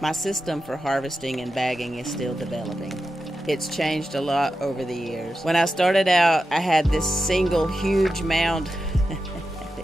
My system for harvesting and bagging is still developing. It's changed a lot over the years. When I started out, I had this single huge mound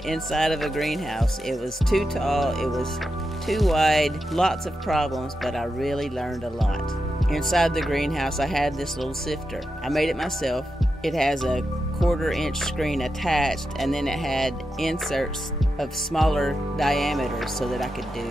inside of a greenhouse. It was too tall, it was too wide, lots of problems, but I really learned a lot. Inside the greenhouse, I had this little sifter. I made it myself. It has a quarter inch screen attached, and then it had inserts of smaller diameters so that I could do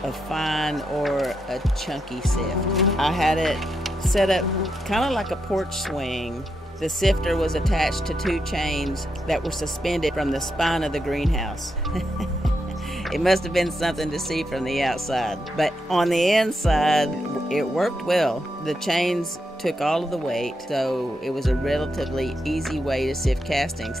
a fine or a chunky sift. I had it set up kind of like a porch swing. The sifter was attached to two chains that were suspended from the spine of the greenhouse. it must have been something to see from the outside, but on the inside, it worked well. The chains took all of the weight, so it was a relatively easy way to sift castings.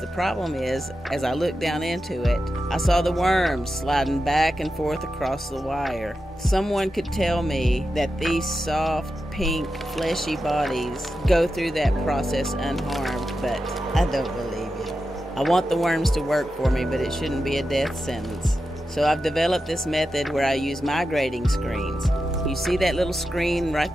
The problem is, as I looked down into it, I saw the worms sliding back and forth across the wire. Someone could tell me that these soft, pink, fleshy bodies go through that process unharmed, but I don't believe it. I want the worms to work for me, but it shouldn't be a death sentence. So I've developed this method where I use migrating screens. You see that little screen right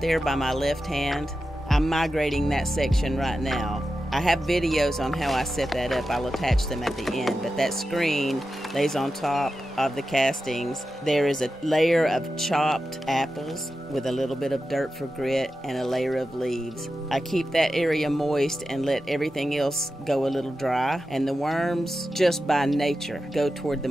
there by my left hand? I'm migrating that section right now. I have videos on how I set that up. I'll attach them at the end. But that screen lays on top of the castings. There is a layer of chopped apples with a little bit of dirt for grit and a layer of leaves. I keep that area moist and let everything else go a little dry. And the worms, just by nature, go toward the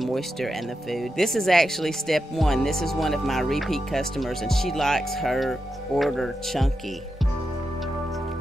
moisture and the food. This is actually step one. This is one of my repeat customers, and she likes her order chunky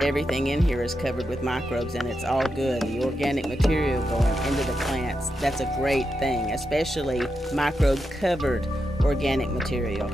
everything in here is covered with microbes and it's all good. The organic material going into the plants, that's a great thing, especially microbe covered organic material.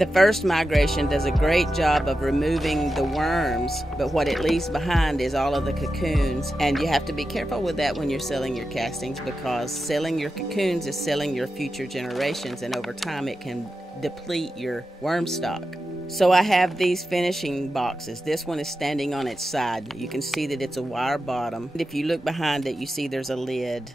The first migration does a great job of removing the worms, but what it leaves behind is all of the cocoons. And you have to be careful with that when you're selling your castings because selling your cocoons is selling your future generations, and over time it can deplete your worm stock. So I have these finishing boxes. This one is standing on its side. You can see that it's a wire bottom. If you look behind it, you see there's a lid.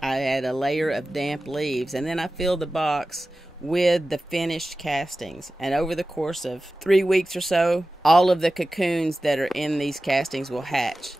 I add a layer of damp leaves and then I fill the box with the finished castings. And over the course of three weeks or so, all of the cocoons that are in these castings will hatch.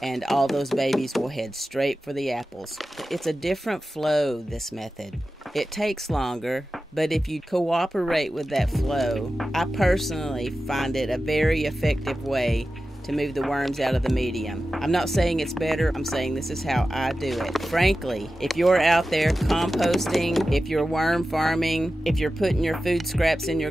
And all those babies will head straight for the apples. It's a different flow, this method. It takes longer, but if you cooperate with that flow, I personally find it a very effective way to move the worms out of the medium. I'm not saying it's better, I'm saying this is how I do it. Frankly, if you're out there composting, if you're worm farming, if you're putting your food scraps in your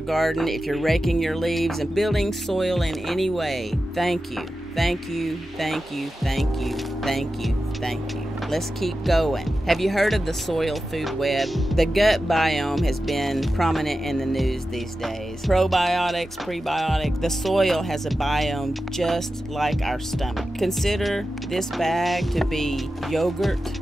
garden, if you're raking your leaves and building soil in any way, thank you. Thank you, thank you, thank you, thank you, thank you. Let's keep going. Have you heard of the soil food web? The gut biome has been prominent in the news these days. Probiotics, prebiotics, the soil has a biome just like our stomach. Consider this bag to be yogurt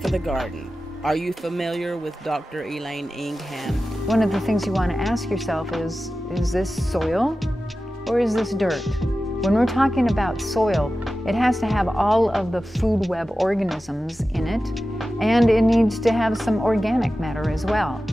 for the garden. Are you familiar with Dr. Elaine Ingham? One of the things you want to ask yourself is is this soil or is this dirt? When we're talking about soil, it has to have all of the food web organisms in it, and it needs to have some organic matter as well.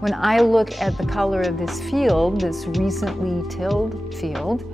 When I look at the color of this field, this recently tilled field,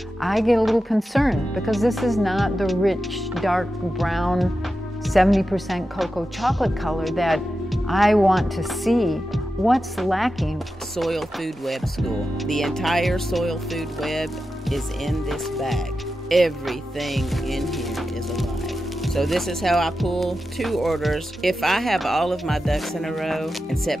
I get a little concerned because this is not the rich, dark brown, 70% cocoa chocolate color that I want to see. What's lacking? Soil Food Web School. The entire Soil Food Web is in this bag. Everything in here is alive. So this is how I pull two orders. If I have all of my ducks in a row and set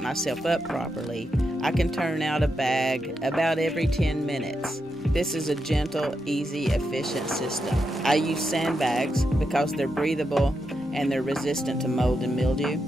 myself up properly, I can turn out a bag about every 10 minutes. This is a gentle, easy, efficient system. I use sandbags because they're breathable and they're resistant to mold and mildew.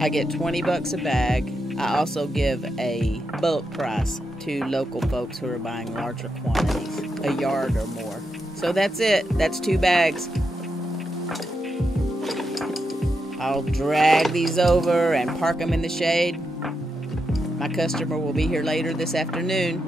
I get 20 bucks a bag I also give a bulk price to local folks who are buying larger quantities, a yard or more. So that's it. That's two bags. I'll drag these over and park them in the shade. My customer will be here later this afternoon.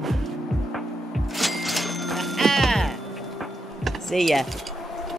See ya.